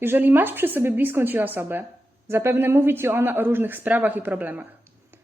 Jeżeli masz przy sobie bliską ci osobę, zapewne mówi ci ona o różnych sprawach i problemach.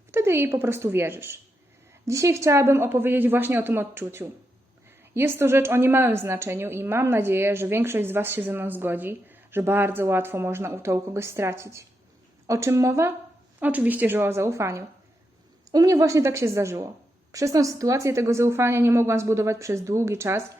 Wtedy jej po prostu wierzysz. Dzisiaj chciałabym opowiedzieć właśnie o tym odczuciu. Jest to rzecz o niemałym znaczeniu i mam nadzieję, że większość z Was się ze mną zgodzi, że bardzo łatwo można u to u kogoś stracić. O czym mowa? Oczywiście, że o zaufaniu. U mnie właśnie tak się zdarzyło. Przez tą sytuację tego zaufania nie mogłam zbudować przez długi czas,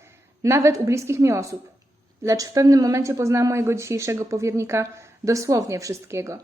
nawet u bliskich mi osób. Lecz w pewnym momencie poznałam mojego dzisiejszego powiernika dosłownie wszystkiego.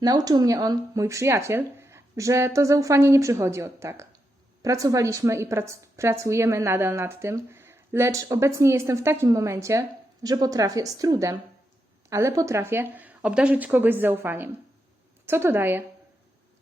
Nauczył mnie on, mój przyjaciel, że to zaufanie nie przychodzi od tak. Pracowaliśmy i prac- pracujemy nadal nad tym, lecz obecnie jestem w takim momencie, że potrafię z trudem, ale potrafię obdarzyć kogoś zaufaniem. Co to daje?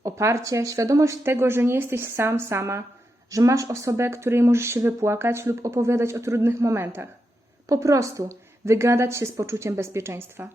Oparcie, świadomość tego, że nie jesteś sam, sama, że masz osobę, której możesz się wypłakać lub opowiadać o trudnych momentach. Po prostu wygadać się z poczuciem bezpieczeństwa.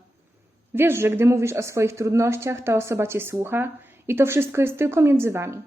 Wiesz, że gdy mówisz o swoich trudnościach, ta osoba cię słucha i to wszystko jest tylko między wami.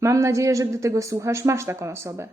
Mam nadzieję, że gdy tego słuchasz, masz taką osobę.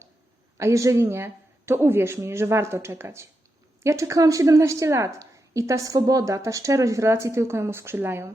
A jeżeli nie, to uwierz mi, że warto czekać. Ja czekałam 17 lat i ta swoboda, ta szczerość w relacji tylko ją uskrzydlają.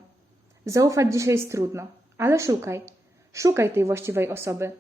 Zaufać dzisiaj jest trudno, ale szukaj. Szukaj tej właściwej osoby.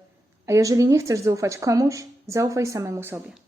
A jeżeli nie chcesz zaufać komuś, zaufaj samemu sobie.